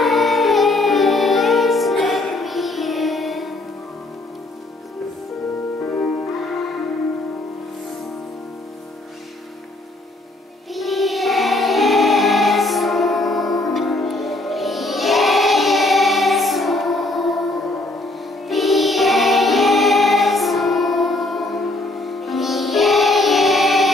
yeah.